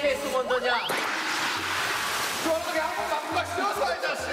세수 먼저냐? 시원하게 한번 맞고 쉬었어 이 자식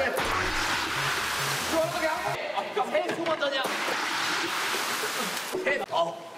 시원하게 한번. 세수 먼저냐?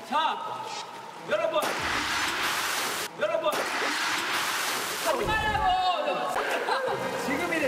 자, 여러분, 여러분, 하지 말라고. 지금이래.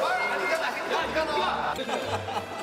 말 아니잖아. 행동이잖아. 머리 맞지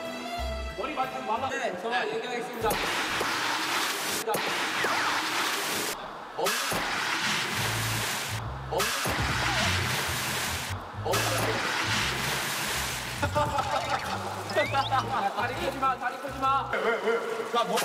네, 저 얘기하겠습니다. 야, 다리 끄지 마, 다리 끄지 마. 자뭐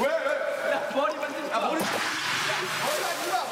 왜? 왜? 야, 머리 만지지 마. 머리 머리가 아니라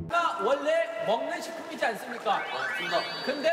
뭐가 원래 먹는 식품이지 않습니까? 맞습니다. 근데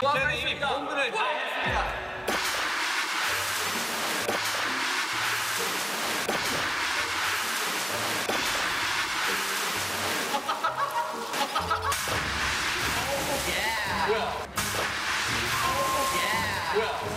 저는 이미 본분을 다 했습니다.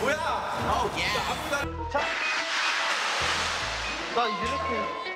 뭐야? 아우 야? 아무나. 나 이렇게